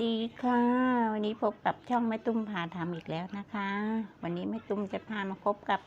ดีค่ะ วันนี้พบกับช่องแม่ตุ้มพาทำอีกแล้วนะคะ วันนี้แม่ตุ้มจะพามาพบกับ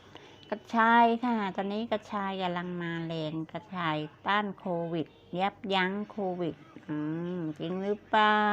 กระชายค่ะ ตอนนี้กระชายกำลังมาแรงกระชายต้านโควิด ยับยั้งโควิดอืมจริงหรือเปล่า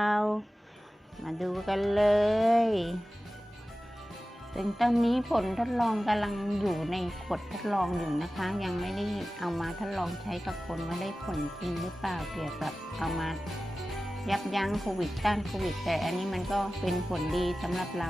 มาดูกันเลยถึงตอนนี้ผลทดลองกำลังอยู่ในขวดทดลองอยู่นะคะ ยังไม่ได้เอามาทดลองใช้กับคนว่าได้ผลจริงหรือเปล่าเกี่ยวกับเอามา ยับยั้งโควิดต้านโควิด แต่อันนี้มันก็เป็นผลดีสำหรับเรา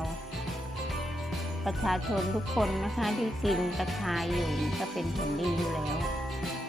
ประชาชนทุกคนนะคะที่กินกระชายอยู่ก็เป็นผลดีอยู่แล้ว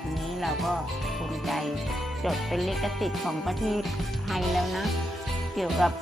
อันนี้เราก็ภูมิใจจดเป็นเลขสิทธิ์ของประเทศไทยแล้วนะ เกี่ยวกับ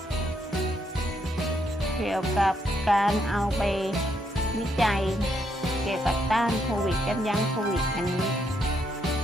เกี่ยวกับการเอาไปวิจัยเกี่ยวกับต้านโควิดยับยั้งโควิดอันนี้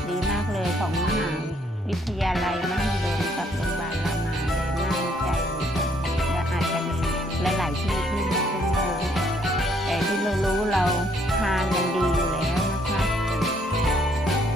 ดีมากเลยของมหาวิ วิทยาลัยมหิดลกับโรงพยาบาลรามาเลยน่าวิจัยและอาจจะมีหลาย ๆ ที่ที่ไม่รู้แต่ที่เรารู้เราทานมันดีอยู่แล้วนะคะ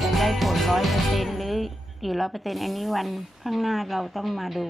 จะได้ผลร้อยเปอร์เซ็นต์หรือกี่ร้อยเปอร์เซ็นต์อันนี้วันข้างหน้าเราต้องมาดู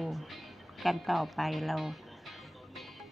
กันต่อไปเรา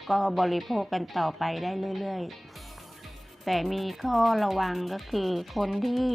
ก็บริโภคกันต่อไปได้เรื่อย ๆ แต่มีข้อระวังก็คือคนที่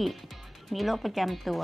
มีโรคประจำตัว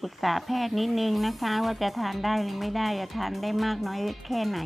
ปรึกษาแพทย์นิดนึงนะคะ ว่าจะทานได้หรือไม่ได้จะทานได้มากน้อยแค่ไหน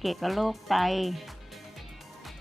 เกี่ยวกับโรคไต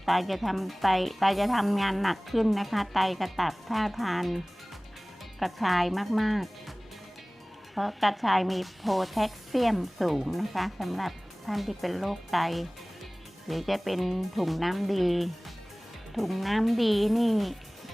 ไตจะทำไตไตจะทำงานหนักขึ้นนะคะ ไตกระตับถ้าทานกระชายมากๆ เพราะกระชายมีโพแทสเซียมสูงนะคะสำหรับท่านที่เป็นโรคไต หรือจะเป็นถุงน้ำดี ถุงน้ำดีนี่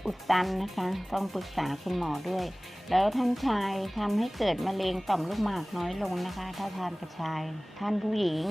อุดตันนะคะ ต้องปรึกษาคุณหมอด้วย แล้วท่านชายทำให้เกิดมะเร็งต่อมลูกหมากน้อยลงนะคะ ถ้าทานกระชาย ท่านผู้หญิง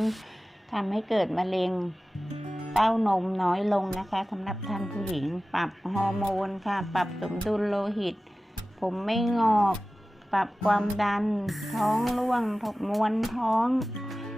ทำให้เกิดมะเร็งเต้านมน้อยลงนะคะสำหรับท่านผู้หญิง ปรับฮอร์โมนค่ะ ปรับสมดุลโลหิต ผมไม่งอก ปรับความดัน ท้องร่วงทกมวนท้อง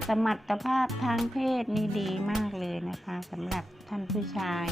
สมรรถภาพทางเพศนี่ดีมากเลยนะคะสำหรับท่านผู้ชาย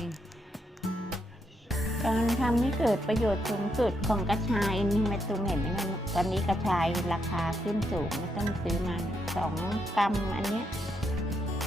การทำให้เกิดประโยชน์สูงสุดของกระชายนี่แม่ตุ้มเห็นไหมนะตอนนี้กระชายราคาขึ้นสูงไม่ต้องซื้อมาสองกรัมอันเนี้ย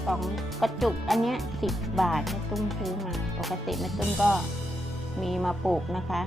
สองกระจุกอันเนี้ยสิบบาทแม่ตุ้มซื้อมา ปกติแม่ตุ้มก็มีมาปลูกนะคะ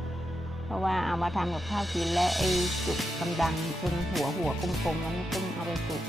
เพราะว่าเอามาทำกับข้าวกินและไอ้จุกกำลังเป็นหัวหัวกลมๆแล้วแม่ตุ้มเอาไปปลูก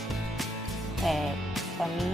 แต่ตอนนี้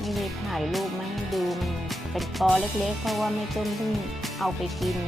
ไม่ได้ถ่ายรูปมาให้ดูมันเป็นกอเล็กๆ เพราะว่าไม่ต้นเพิ่ง เอาไปกิน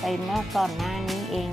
ไปเมื่อก่อนหน้านี้เอง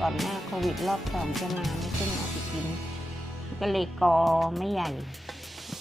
ก่อนหน้าโควิดรอบสองจะมาไม่ต้นเอาไปกิน ก็เลยกอไม่ใหญ่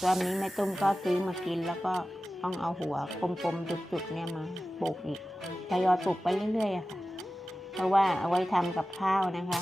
ตอนนี้แม่ตุ้มก็ซื้อมากินแล้วก็ต้องเอาหัวกลมๆจุกๆเนี่ยมาปลูกอีกทยอยปลูกไปเรื่อยๆค่ะเพราะว่าเอาไว้ทำกับข้าวนะคะ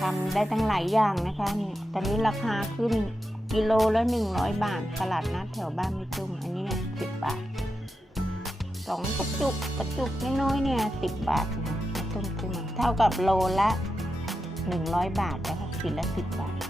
ทำได้ตั้งหลายอย่างนะคะเนี่ยตอนนี้ราคาขึ้นกิโลละหนึ่งร้อยบาท ตลาดนัดแถวบ้านไม่ตุ้มอันนี้เนี่ยสิบบาท สองกระจุกกระจุกน้อยๆเนี่ยสิบบาทนะไม่ตุ้มซื้อมาเท่ากับโลละหนึ่งร้อยบาทนะคะกินละสิบบาท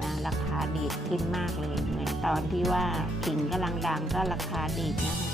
นะราคาดีดขึ้นมากเลยเหมือนตอนที่ว่าขิงกำลังดังก็ราคาดีดนะคะ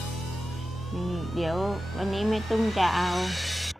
นี่เดี๋ยววันนี้แม่ตุ้มจะเอา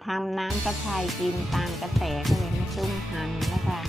ทำน้ำกระชายกินตามกระแสก็เลยแม่ตุ้มหั่นนะคะ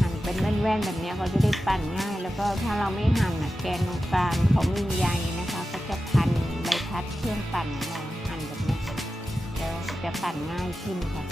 หั่นเป็นแว่นๆแบบนี้เขาจะได้ปั่นง่าย แล้วก็ถ้าเราไม่หั่นแกนตรงกลางเขามีใยนะคะก็จะพัน พัดเครื่องปั่นเราหั่นแบบนี้แล้วจะปั่นง่ายขึ้นค่ะ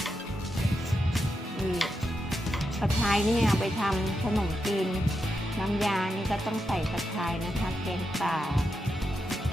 นี่กระชายนี่เอาไปทำขนมจีนน้ำยานี่ก็ต้องใส่กระชายนะคะ แกงป่า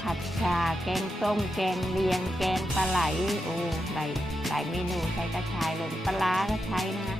ผัดชา แกงส้ม แกงเลียง แกงปลาไหล โอ้หลายหลายเมนูใช้กระชายเลยปลาก็ใช้นะคะ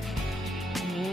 อันนี้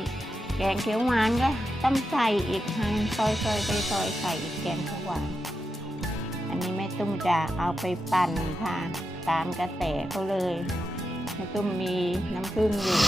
แกงเขียวหวานก็ต้องใส่อีกให้ซอยซอยไปซอยใส่อีกแกงเขียวหวาน นี้แม่ตุ้มจะเอาไปปั่นค่ะ ตามกระแสเขาเลยแม่ตุ้มมีน้ำผึ้งอยู่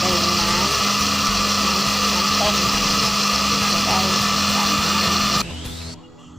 เติมน้ำน้ำต้มจะได้ปั่น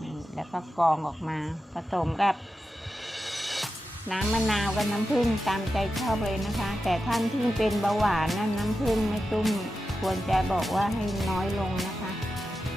นี่แล้วก็กรองออกมาผสมกับน้ำมะนาวกับน้ำผึ้งตามใจชอบเลยนะคะ แต่ท่านที่เป็นเบาหวานนั่นน้ำผึ้งไม่ตุ้มควรจะบอกว่าให้น้อยลงนะคะ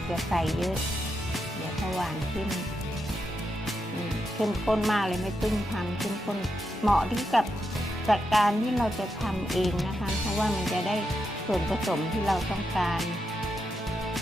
อย่าใส่เยอะ เดี๋ยวเขาหวานขึ้นเข้มข้นมากเลยไม่ตุ้มทำเข้มข้นเหมาะที่กับจากการที่เราจะทำเองนะคะ เพราะว่ามันจะได้ส่วนผสมที่เราต้องการ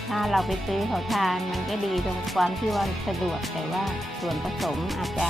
ถ้าเราไปซื้อเขาทานมันก็ดีตรงความที่ว่าสะดวกแต่ว่าส่วนผสมอาจจะ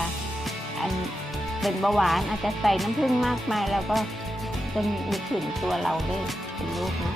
อันเป็นเบาหวานอาจจะใส่น้ำผึ้งมากมาย แล้วก็จะมีถึงตัวเราได้เป็นโรคนะ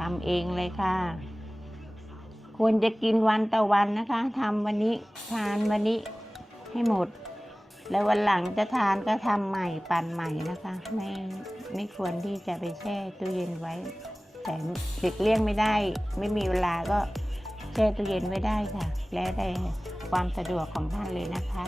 ทำเองเลยค่ะ ควรจะกินวันต่อวันนะคะทำวันนี้ทานวันนี้ให้หมด แล้ววันหลังจะทานก็ทำใหม่ปั่นใหม่นะคะ ไม่ไม่ควรที่จะไปแช่ตู้เย็นไว้ แต่เด็กเลี่ยงไม่ได้ ไม่มีเวลาก็แช่ตู้เย็นไว้ได้ค่ะ แล้วแต่ความสะดวกของท่านเลยนะคะ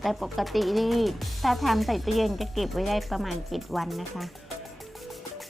แต่ปกตินี่ถ้าทำใส่ตู้เย็นจะเก็บไว้ได้ประมาณ 7 วันนะคะ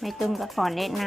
ไม่ตุ้มก็ขอแนะน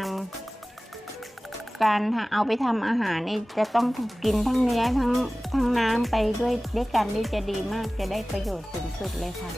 ำการเอาไปทำอาหารนี่จะต้องกินทั้งเนื้อทั้งทั้งน้ำไปด้วยด้วยกันนี่จะดีมากจะได้ประโยชน์สูงสุดเลยค่ะ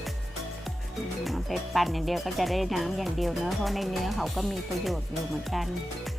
เอาไปปั่นอย่างเดียวก็จะได้น้ำอย่างเดียวเนอะเพราะในเนื้อเขาก็มีประโยชน์อยู่เหมือนกัน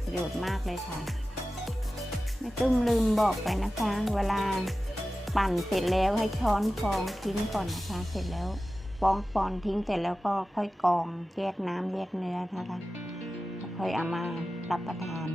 ประโยชน์มากเลยค่ะไม่ตุ้มลืมบอกไปนะคะ เวลาปั่นเสร็จแล้วให้ช้อนฟองทิ้งก่อนนะคะ เสร็จแล้วฟองฟอนทิ้งเสร็จแล้วก็ค่อยกองแยกน้ำแยกเนื้อนะคะ ค่อยเอามารับประทาน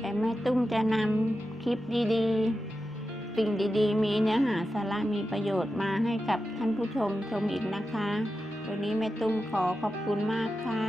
แต่แม่ตุ้มจะนำคลิปดีๆ สิ่งดีๆ มีเนื้อหาสาระมีประโยชน์มาให้กับท่านผู้ชมชมอีกนะคะวันนี้แม่ตุ้มขอขอบคุณมากค่ะ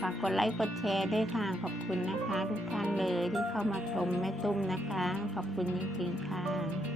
ฝากกดไลค์กดแชร์ด้วยค่ะ ขอบคุณนะคะ ทุกท่านเลยที่เข้ามาชมแม่ตุ้มนะคะ ขอบคุณจริงๆค่ะ